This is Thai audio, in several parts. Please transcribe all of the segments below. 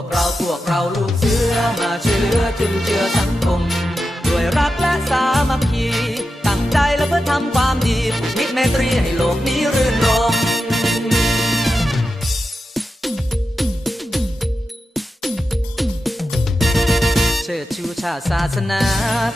วกเราพวกเราลูกเสือมาเชื้อจุนเจือสังคม ด้วยรักและสามัคคี ตั้งใจและเพื่อทำความดีมิตรเมตรีให้โลกนี้รื่นรมเชิดชูชาติศาสนา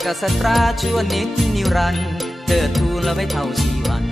กษัตราชั่วนิจนิรันเติดทูลและไม่เท่าชีวัน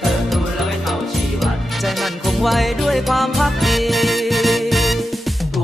เติดทูลและไม่เท่าชีวัน ใจมันคงไว้ด้วยความพักดี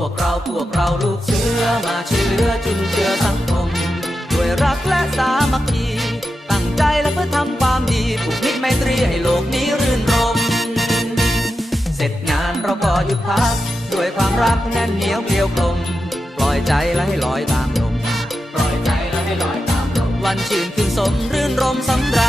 กเราพวกเราลูกเสือมาช่วยเหลือจุนเจือสังคมด้วยรักและสามัคคี ตั้งใจและเพื่อทำความดีผูกมิตรไมตรีให้โลกนี้รื่นรม เสร็จงานเราก็หยุดพัก ด้วยความรักแน่นเหนียวเกลียวกลม ปล่อยใจและให้ลอยตามลมปล่อยใจและให้ลอยตามลมวันชื่นคืนสมรื่นรมสำรา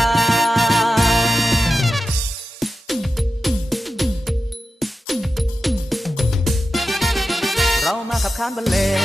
คามบันบรรเลง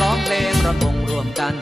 ร้องเพลงรำวงรวมกัน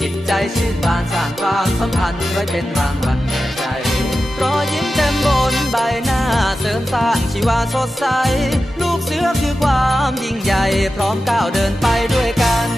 จิตใจชื่นบานสร้างความสัมพันธ์ไว้เป็นรางวัลแก่ใจรอยยิ้มเต็มบนใบหน้าเสริมสร้างชีวาสดใส ลูกเสือคือความยิ่งใหญ่ พร้อมก้าวเดินไปด้วยกัน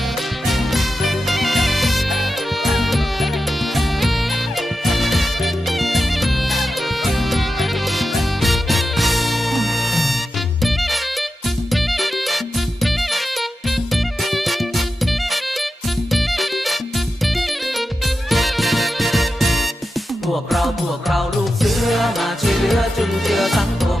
กเราพวกเราลูกเสือมาช่วยเหลือจุนเจือสังคม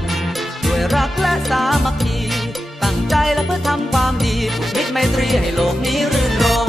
ด้วยรักและสามัคคี ตั้งใจและเพื่อทำความดีผูกมิตรไมตรีให้โลกนี้รื่นรม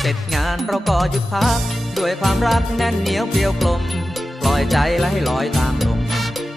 เสร็จงานเราก็หยุดพัก ด้วยความรักแน่นเหนียวเกลียวกลม ปล่อยใจและให้ลอยตามลม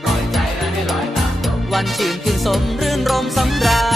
ปล่อยใจและให้ลอยตามลมวันชื่นคืนสมรื่นรมสำราญ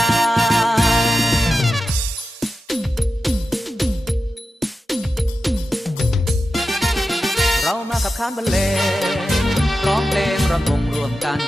กับขานบรรเลงร้องเพลงรำวงรวมกัน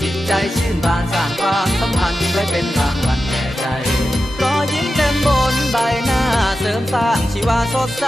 จิตใจชื่นบานสร้างความสัมพันธ์ไว้เป็นรางวัลแก่ใจรอยยิ้มเต็มบนใบหน้าเสริมสร้างชีวาสดใส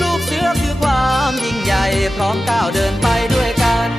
ลูกเสือคือความยิ่งใหญ่ พร้อมก้าวเดินไปด้วยกัน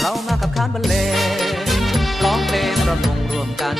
เรามากับขานบรรเลงร้องเพลงรำวงรวมกัน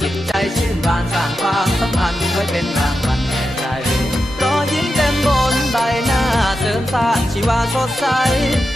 จิตใจชื่นบานสร้างความสัมพันธ์ไว้เป็นรางวัลีวาสดใส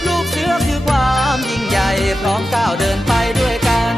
ลูกเสือคือความยิ่งใหญ่ พร้อมก้าวเดินไปด้วยกัน